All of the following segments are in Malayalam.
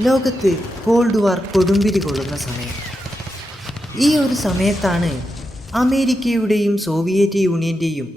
ലോകത്ത് കോൾഡ് വാർ കൊടുമ്പിരി കൊള്ളുന്ന സമയം. ഈ ഒരു സമയത്താണ് അമേരിക്കയുടെയും സോവിയറ്റ് യൂണിയന്റെയും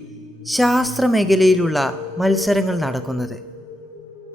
ശാസ്ത്ര മേഖലയിലുള്ള മത്സരങ്ങൾ നടക്കുന്നത്.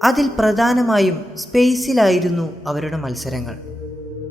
അതിൽ പ്രധാനമായും സ്പേസിലായിരുന്നു അവരുടെ മത്സരങ്ങൾ.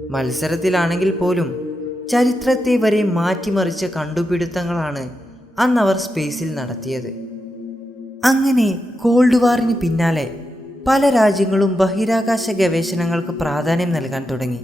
മത്സരത്തിലാണെങ്കിൽ പോലും ചരിത്രത്തെ വരെ മാറ്റിമറിച്ച കണ്ടുപിടുത്തങ്ങളാണ് അന്നവർ സ്പേസിൽ നടത്തിയത്. അങ്ങനെ കോൾഡ് വാറിന് പിന്നാലെ പല രാജ്യങ്ങളും ബഹിരാകാശ ഗവേഷണങ്ങൾക്ക് പ്രാധാന്യം നൽകാൻ തുടങ്ങി.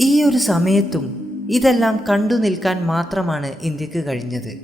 ഈ ഒരു സമയത്തും ഇതെല്ലാം കണ്ടു നിൽക്കാൻ മാത്രമാണ് ഇന്ത്യയ്ക്ക് കഴിഞ്ഞത്.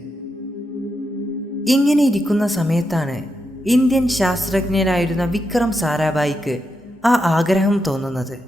ഇങ്ങനെ ഇരിക്കുന്ന സമയത്താണ് ഇന്ത്യൻ ശാസ്ത്രജ്ഞനായിരുന്ന വിക്രം സാരാഭായിക്ക് ആ ആഗ്രഹം തോന്നുന്നത്.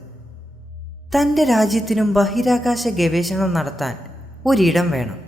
തന്റെ രാജ്യത്തിനും ബഹിരാകാശ ഗവേഷണം നടത്താൻ ഒരിടം വേണം.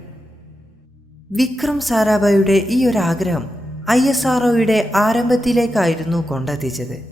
വിക്രം സാരാഭായിയുടെ ഈ ഒരു ആഗ്രഹം ഐ എസ് ആർ ഒയുടെ ആരംഭത്തിലേക്കായിരുന്നു കൊണ്ടെത്തിച്ചത്.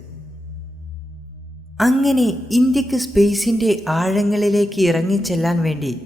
അങ്ങനെ ഇന്ത്യയ്ക്ക് സ്പേസിന്റെ ആഴങ്ങളിലേക്ക് ഇറങ്ങിച്ചെല്ലാൻ വേണ്ടി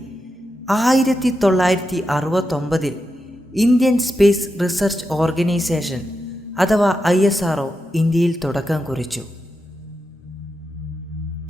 ആയിരത്തി തൊള്ളായിരത്തി അറുപത്തൊമ്പതിൽ ഇന്ത്യൻ സ്പേസ് റിസർച്ച് ഓർഗനൈസേഷൻ അഥവാ ഐ എസ് ആർ ഇന്ത്യയിൽ തുടക്കം കുറിച്ചു.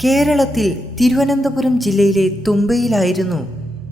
കേരളത്തിൽ തിരുവനന്തപുരം ജില്ലയിലെ തുമ്പയിലായിരുന്നു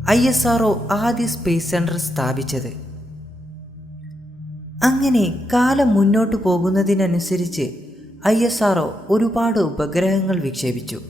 ഐ എസ് ആർ ആദ്യ സ്പേസ് സെന്റർ സ്ഥാപിച്ചത്. അങ്ങനെ കാലം മുന്നോട്ടു പോകുന്നതിനനുസരിച്ച് ഐ എസ് ആർ ഒരുപാട് ഉപഗ്രഹങ്ങൾ വിക്ഷേപിച്ചു.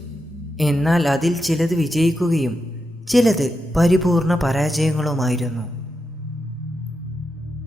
എന്നാൽ അതിൽ ചിലത് വിജയിക്കുകയും ചിലത് പരിപൂർണ പരാജയങ്ങളുമായിരുന്നു.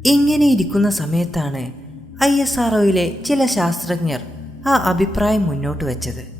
ഇങ്ങനെയിരിക്കുന്ന സമയത്താണ് ഐ എസ് ആർ ചില ശാസ്ത്രജ്ഞർ ആ അഭിപ്രായം മുന്നോട്ട് വച്ചത്.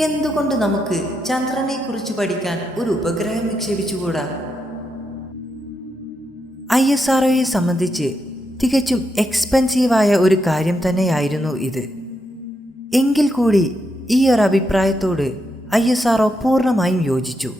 എന്തുകൊണ്ട് നമുക്ക് ചന്ദ്രനെക്കുറിച്ച് പഠിക്കാൻ ഒരു ഉപഗ്രഹം വിക്ഷേപിച്ചുകൂടാ? ഐ എസ് ആർ സംബന്ധിച്ച് തികച്ചും എക്സ്പെൻസീവായ ഒരു കാര്യം തന്നെയായിരുന്നു ഇത്. എങ്കിൽ കൂടി ഈ ഒരു അഭിപ്രായത്തോട് ഐ എസ് ആർ പൂർണമായും യോജിച്ചു.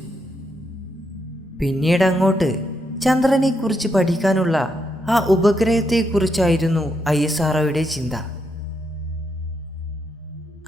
പിന്നീട് അങ്ങോട്ട് ചന്ദ്രനെക്കുറിച്ച് പഠിക്കാനുള്ള ആ ഉപഗ്രഹത്തെക്കുറിച്ചായിരുന്നു ഐ എസ് ആർ ചിന്ത.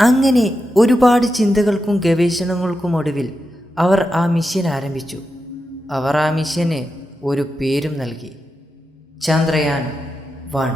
അങ്ങനെ ഒരുപാട് ചിന്തകൾക്കും ഗവേഷണങ്ങൾക്കും ഒടുവിൽ അവർ ആ മിഷൻ ആരംഭിച്ചു. അവർ ആ മിഷന് ഒരു പേരും നൽകി. ചന്ദ്രയാൻ വൺ.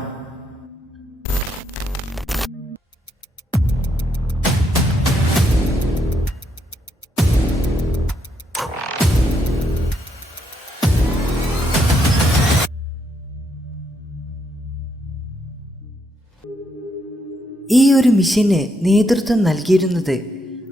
ഈ ഒരു മിഷന് നേതൃത്വം നൽകിയിരുന്നത്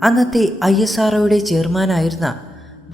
അന്നത്തെ ഐ എസ് ആർഒയുടെ ചെയർമാനായിരുന്ന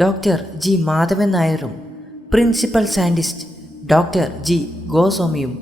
ഡോക്ടർ ജി മാധവൻ നായരും പ്രിൻസിപ്പൽ സയന്റിസ്റ്റ് ഡോക്ടർ ജി ഗോസ്വാമിയും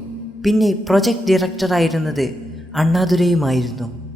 പിന്നെ പ്രൊജക്ട് ഡയറക്ടറായിരുന്നത് അണ്ണാദുരയുമായിരുന്നു.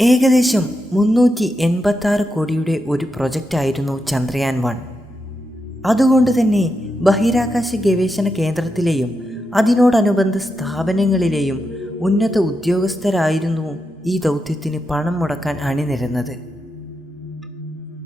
ഏകദേശം മുന്നൂറ്റി എൺപത്തി ആറ് കോടിയുടെ ഒരു പ്രൊജക്റ്റായിരുന്നു ചന്ദ്രയാൻ വൺ. അതുകൊണ്ട് തന്നെ ബഹിരാകാശ ഗവേഷണ കേന്ദ്രത്തിലെയും അതിനോടനുബന്ധ സ്ഥാപനങ്ങളിലെയും ഉന്നത ഉദ്യോഗസ്ഥരായിരുന്നു ഈ ദൗത്യത്തിന് പണം മുടക്കാൻ അണിനിരുന്നത്.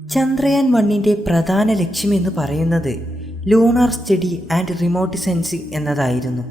ചന്ദ്രയാൻ വണ്ണിന്റെ പ്രധാന ലക്ഷ്യമെന്ന് പറയുന്നത് lunar study and remote sensing എന്നതായിരുന്നു.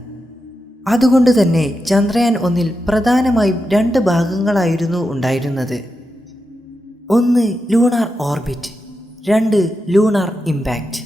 അതുകൊണ്ട് തന്നെ ചന്ദ്രയാൻ ഒന്നിൽ പ്രധാനമായും രണ്ട് ഭാഗങ്ങളായിരുന്നു ഉണ്ടായിരുന്നത്. ഒന്ന് ലൂണാർ ഓർബിറ്റ് രണ്ട് ലൂണാർ ഇമ്പാക്റ്റ്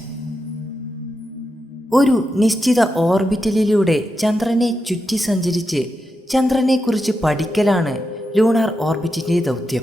ഒരു നിശ്ചിത ഓർബിറ്റലിലൂടെ ചന്ദ്രനെ ചുറ്റി സഞ്ചരിച്ച് ചന്ദ്രനെക്കുറിച്ച് പഠിക്കലാണ് ലൂണാർ ഓർബിറ്റിന്റെ ദൗത്യം.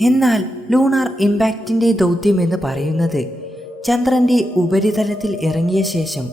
എന്നാൽ ലൂണാർ ഇമ്പാക്റ്റിന്റെ ദൗത്യം എന്ന് പറയുന്നത് ചന്ദ്രന്റെ ഉപരിതലത്തിൽ ഇറങ്ങിയ ശേഷം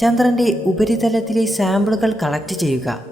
ചന്ദ്രന്റെ ഉപരിതലത്തിലെ സാമ്പിളുകൾ കളക്ട് ചെയ്യുക.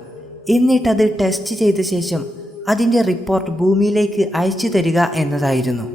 എന്നിട്ടത് ടെസ്റ്റ് ചെയ്ത ശേഷം അതിന്റെ റിപ്പോർട്ട് ഭൂമിയിലേക്ക് അയച്ചു തരിക എന്നതായിരുന്നു.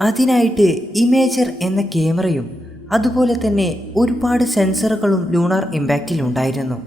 അതിനായിട്ട് ഇമേജർ എന്ന ക്യാമറയും അതുപോലെ തന്നെ ഒരുപാട് സെൻസറുകളും ലൂണാർ ഇമ്പാക്റ്റിൽ ഉണ്ടായിരുന്നു.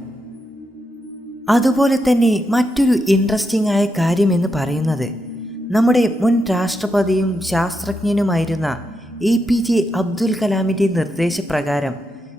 അതുപോലെ തന്നെ മറ്റൊരു ഇൻട്രസ്റ്റിംഗ് ആയ കാര്യം എന്ന് പറയുന്നത് നമ്മുടെ മുൻ രാഷ്ട്രപതിയും ശാസ്ത്രജ്ഞനുമായിരുന്ന എ പി ജെ അബ്ദുൽ കലാമിന്റെ നിർദ്ദേശപ്രകാരം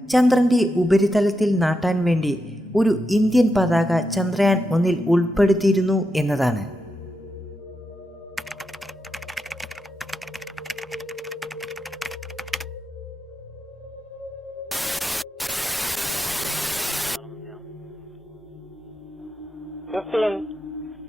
ചന്ദ്രന്റെ ഉപരിതലത്തിൽ നാട്ടാൻ വേണ്ടി ഒരു ഇന്ത്യൻ പതാക ചന്ദ്രയാൻ ഒന്നിൽ ഉൾപ്പെടുത്തിയിരുന്നു എന്നതാണ്.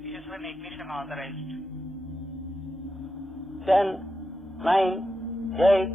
Yes, when ignition authorized. ten, nine, eight,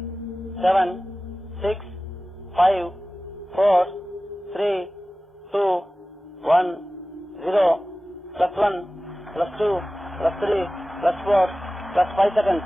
seven, six, five, four, three, two, one, zero. plus 1, plus 2, plus 3, plus 4, plus 5 seconds.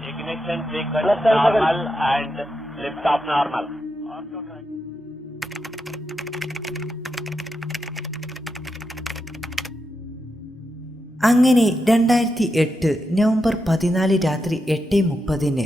Ignition sequence Plus 10 seconds. normal and lift off normal. അങ്ങനെ രണ്ടായിരത്തി എട്ട് നവംബർ പതിനാല് രാത്രി എട്ട് മുപ്പതിന്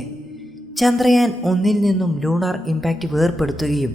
ചന്ദ്രയാൻ ഒന്നിൽ നിന്നും ലൂണാർ ഇമ്പാക്റ്റ് വേർപെടുത്തുകയും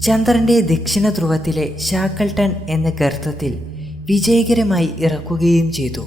ചന്ദ്രന്റെ ദക്ഷിണ ധ്രുവത്തിലെ ഷാക്കൾട്ടൺ എന്ന ഗർത്തത്തിൽ വിജയകരമായി ഇറക്കുകയും ചെയ്തു.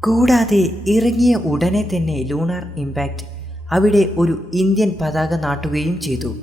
കൂടാതെ ഇറങ്ങിയ ഉടനെ തന്നെ ലൂണാർ ഇമ്പാക്റ്റ് അവിടെ ഒരു ഇന്ത്യൻ പതാക നാട്ടുകയും ചെയ്തു.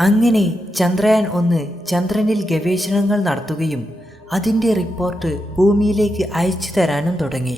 അങ്ങനെ ചന്ദ്രയാൻ ഒന്ന് ചന്ദ്രനിൽ ഗവേഷണങ്ങൾ നടത്തുകയും അതിൻ്റെ റിപ്പോർട്ട് ഭൂമിയിലേക്ക് അയച്ചു തരാനും തുടങ്ങി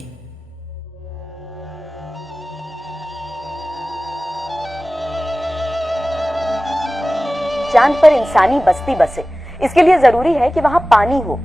चांद पर इंसानी बस्ती बसे इसके लिए जरूरी है कि वहां पानी हो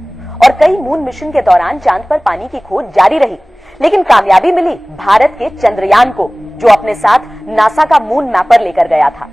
और कई मून मिशन के दौरान चांद पर पानी की खोज जारी रही लेकिन कामयाबी मिली भारत के चंद्रयान को जो अपने साथ नासा का मून मैपर लेकर गया था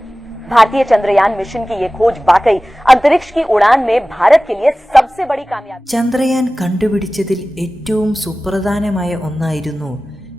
भारतीय चंद्रयान मिशन की ये खोज वाकई अंतरिक्ष की उड़ान में भारत के लिए सबसे बड़ी कामयाबी ചന്ദ്രയാൻ കണ്ടുപിടിച്ചതിൽ ഏറ്റവും സുപ്രധാനമായ ഒന്നായിരുന്നു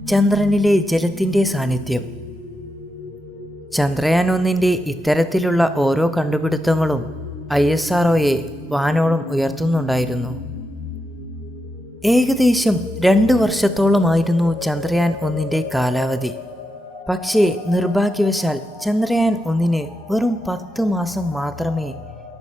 ചന്ദ്രനിലെ ജലത്തിൻ്റെ സാന്നിധ്യം ചന്ദ്രയാൻ ഒന്നിൻ്റെ ഇത്തരത്തിലുള്ള ഓരോ കണ്ടുപിടുത്തങ്ങളും ഐ എസ് ആർ വാനോളം ഉയർത്തുന്നുണ്ടായിരുന്നു ഏകദേശം രണ്ട് വർഷത്തോളമായിരുന്നു ചന്ദ്രയാൻ ഒന്നിൻ്റെ കാലാവധി പക്ഷേ നിർഭാഗ്യവശാൽ ചന്ദ്രയാൻ ഒന്നിന് വെറും പത്ത് മാസം മാത്രമേ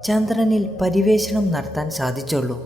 ചന്ദ്രനിൽ പരിവേഷണം നടത്താൻ സാധിച്ചുള്ളൂ.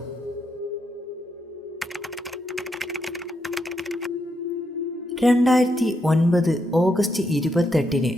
രണ്ടായിരത്തി ഒൻപത് ഓഗസ്റ്റ് ഇരുപത്തെട്ടിന്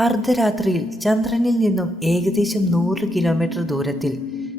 അർദ്ധരാത്രിയിൽ ചന്ദ്രനിൽ നിന്നും ഏകദേശം നൂറ് കിലോമീറ്റർ ദൂരത്തിൽ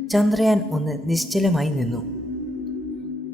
ചന്ദ്രയാൻ ഒന്ന് നിശ്ചലമായി നിന്നു.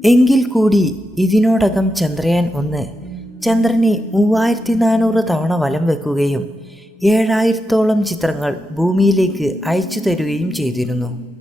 എങ്കിൽ കൂടി ഇതിനോടകം ചന്ദ്രയാൻ ഒന്ന് ചന്ദ്രനെ മൂവായിരത്തി നാനൂറ് തവണ വലം വെക്കുകയും ഏഴായിരത്തോളം ചിത്രങ്ങൾ ഭൂമിയിലേക്ക് അയച്ചു തരുകയും ചെയ്തിരുന്നു.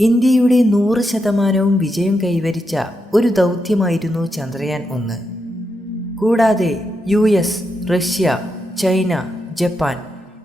ഇന്ത്യയുടെ നൂറ് ശതമാനവും വിജയം കൈവരിച്ച ഒരു ദൗത്യമായിരുന്നു ചന്ദ്രയാൻ ഒന്ന്. കൂടാതെ U S Russia China Japan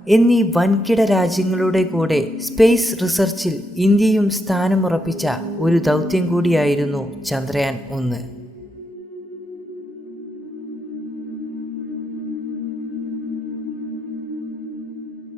എന്നീ വൻകിട രാജ്യങ്ങളുടെ കൂടെ സ്പേസ് റിസർച്ചിൽ ഇന്ത്യയും സ്ഥാനമുറപ്പിച്ച ഒരു ദൗത്യം കൂടിയായിരുന്നു ചന്ദ്രയാൻ ഒന്ന്.